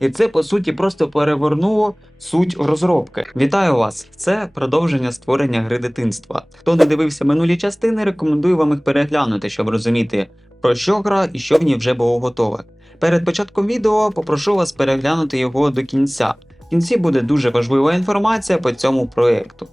І це по суті просто перевернуло суть розробки. Вітаю вас! Це продовження створення гри дитинства. Хто не дивився минулі частини, рекомендую вам їх переглянути, щоб розуміти, про що гра і що в ній вже було готове. Перед початком відео попрошу вас переглянути його до кінця. В кінці буде дуже важлива інформація по цьому проєкту.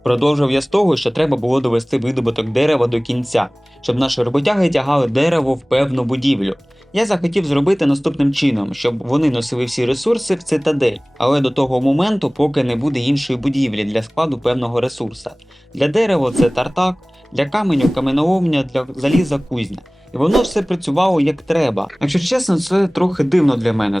Продовжив я з того, що треба було довести видобуток дерева до кінця, щоб наші роботяги тягали дерево в певну будівлю. Я захотів зробити наступним чином, щоб вони носили всі ресурси в цитадель, але до того моменту, поки не буде іншої будівлі для складу певного ресурса. Для дерева це тартак, для каменю каменоломня, для заліза кузня. І воно все працювало як треба. Якщо чесно, це трохи дивно для мене,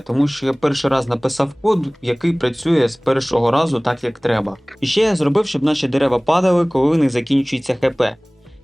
тому що я перший раз написав код, який працює з першого разу так, як треба. І ще я зробив, щоб наші дерева падали, коли них закінчується ХП.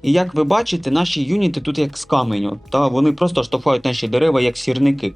І як ви бачите, наші юніти тут як з каменю, та вони просто штовхають наші дерева як сірники.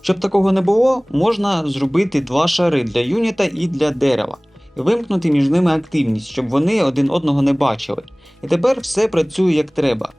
Щоб такого не було, можна зробити два шари для юніта і для дерева, і вимкнути між ними активність, щоб вони один одного не бачили. І тепер все працює як треба.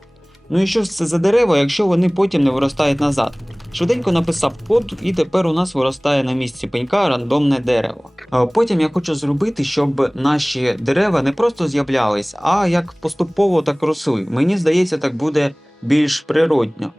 Ну і що ж це за дерева, якщо вони потім не виростають назад? Швиденько написав код, і тепер у нас виростає на місці пенька рандомне дерево. Потім я хочу зробити, щоб наші дерева не просто з'являлись, а як поступово так росли. Мені здається, так буде більш природньо.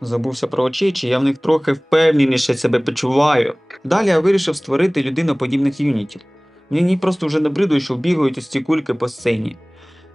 Забувся про очі, я в них трохи впевненіше себе почуваю. Далі я вирішив створити людиноподібних юнітів. Мені просто вже набридує, що бігають ось ці кульки по сцені.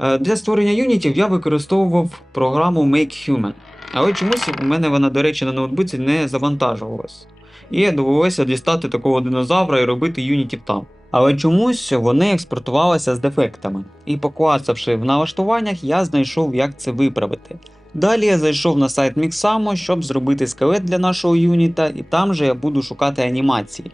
Е, Для створення юнітів я використовував програму MakeHuman, але чомусь у мене вона, до речі, на ноутбуці не завантажувалась. І довелося дістати такого динозавра і робити юнітів там. Але чомусь вони експортувалися з дефектами. І поклацавши в налаштуваннях, я знайшов, як це виправити. Далі я зайшов на сайт Mixamo, щоб зробити скелет для нашого юніта, і там же я буду шукати анімації.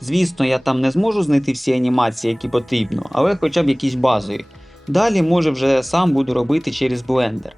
Звісно, я там не зможу знайти всі анімації, які потрібно, але хоча б якісь базові. Далі, може, вже сам буду робити через Blender.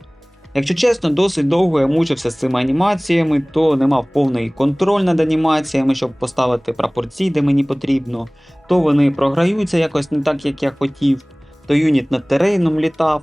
Якщо чесно, досить довго я мучився з цими анімаціями, то не мав повний контроль над анімаціями, щоб поставити прапорці, де мені потрібно, то вони програються якось не так, як я хотів, то юніт над терейном літав.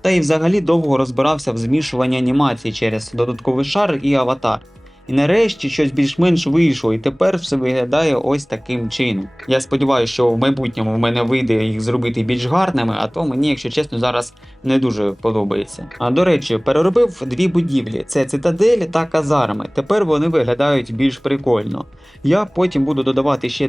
Та й взагалі довго розбирався в змішуванні анімацій через додатковий шар і аватар. І нарешті щось більш-менш вийшло, і тепер все виглядає ось таким чином. Я сподіваюся, що в майбутньому в мене вийде їх зробити більш гарними, а то мені, якщо чесно, зараз не дуже подобається. А до речі, переробив дві будівлі: це цитадель та казарми. Тепер вони виглядають більш прикольно. Я потім буду додавати ще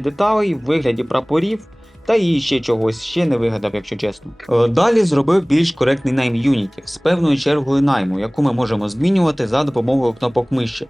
деталей в вигляді прапорів. Та і ще чогось ще не вигадав, якщо чесно. Е, Далі зробив більш коректний найм юнітів з певною чергою найму, яку ми можемо змінювати за допомогою кнопок миші.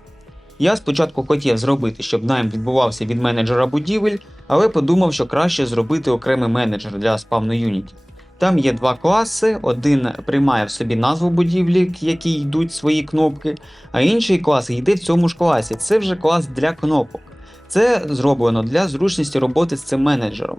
Я спочатку хотів зробити, щоб найм відбувався від менеджера будівель, але подумав, що краще зробити окремий менеджер для спавну юнітів. Там є два класи: один приймає в собі назву будівлі, к якій йдуть свої кнопки, а інший клас йде в цьому ж класі. Це вже клас для кнопок. Це зроблено для зручності роботи з цим менеджером.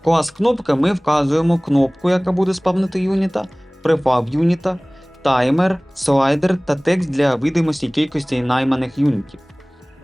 В клас кнопка ми вказуємо кнопку, яка буде спавнити юніта, префаб юніта, таймер, слайдер та текст для видимості кількості найманих юнітів.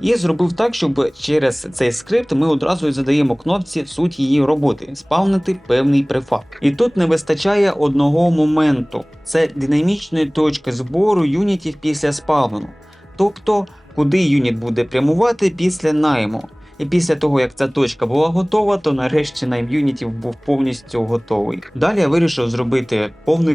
І зробив так, щоб через цей скрипт ми одразу задаємо кнопці суть її роботи спавнити певний префаб. І тут не вистачає одного моменту: це динамічної точки збору юнітів після спавну. Тобто, куди юніт буде прямувати після найму. І після того, як ця точка була готова, то нарешті найм юнітів був повністю готовий. Далі я вирішив зробити повний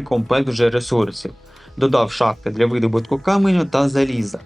комплект вже ресурсів. Додав шахти для видобутку каменю та заліза.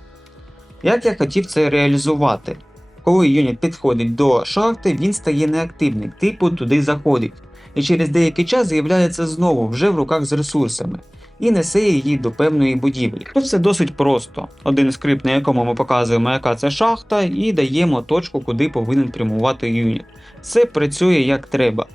Як я хотів це реалізувати? Коли юніт підходить до шахти, він стає неактивним, типу туди заходить, і через деякий час з'являється знову вже в руках з ресурсами і несе її до певної будівлі. Тут все досить просто. Один скрипт, на якому ми показуємо, яка це шахта, і даємо точку, куди повинен прямувати юніт. Все працює як треба.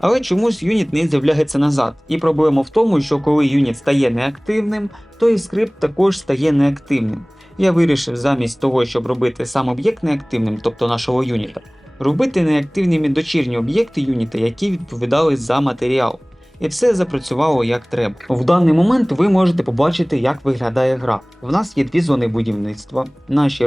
Але чомусь юніт не з'являється назад. І проблема в тому, що коли юніт стає неактивним, то і скрипт також стає неактивним. Я вирішив замість того, щоб робити сам об'єкт неактивним, тобто нашого юніта, робити неактивними дочірні об'єкти юніта, які відповідали за матеріал. І все запрацювало як треба. В даний момент ви можете побачити, як виглядає гра. В нас є дві зони будівництва. Наші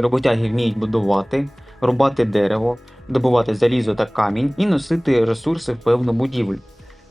роботяги вміють будувати, рубати дерево, добувати залізо та камінь і носити ресурси в певну будівлю.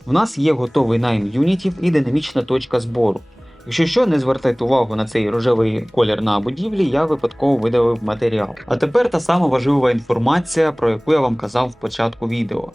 В нас є готовий найм юнітів і динамічна точка збору. Якщо що, не звертайте увагу на цей рожевий колір на будівлі, я випадково видалив матеріал. А тепер та сама важлива інформація, про яку я вам казав в початку відео.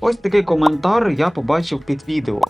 Ось такий коментар я побачив під відео.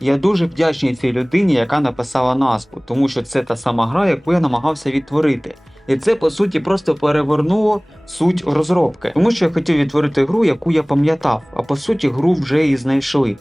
Я дуже вдячний цій людині, яка написала назву, тому що це та сама гра, яку я намагався відтворити. І це по суті просто перевернуло суть розробки, тому що я хотів відтворити гру, яку я пам'ятав, а по суті гру вже і знайшли.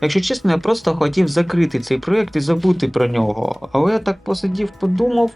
Якщо чесно, я просто хотів закрити цей проєкт і забути про нього, але я так посидів, подумав,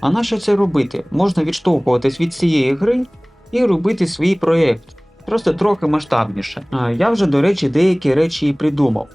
а на що це робити? Можна відштовхуватись від цієї гри і робити свій проєкт, просто трохи масштабніше. Я вже, до речі, деякі речі і придумав.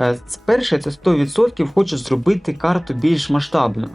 Е, Перше, це 100% хочу зробити карту більш масштабною.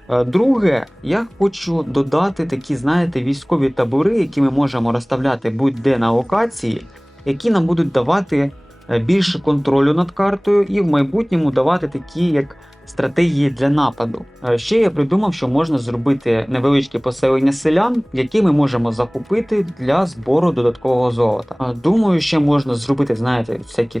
Е, Друге, я хочу додати такі, знаєте, військові табори, які ми можемо розставляти будь-де на локації, які нам будуть давати е, більше контролю над картою і в майбутньому давати такі як стратегії для нападу. Е, Ще я придумав, що можна зробити невеличке поселення селян, які ми можемо захопити для збору додаткового золота. Думаю, ще можна зробити, знаєте, всякі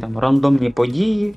там рандомні події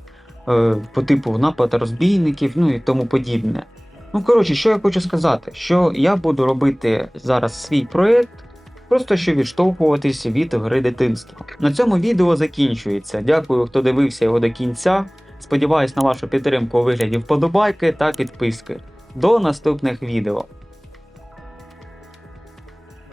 по типу напад розбійників, ну і тому подібне. Ну, коротше, що я хочу сказати, що я буду робити зараз свій проєкт, просто щоб відштовхуватись від гри дитинства. На цьому відео закінчується. Дякую, хто дивився його до кінця. Сподіваюсь на вашу підтримку у вигляді вподобайки та підписки. До наступних відео.